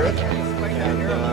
Europe. And, uh,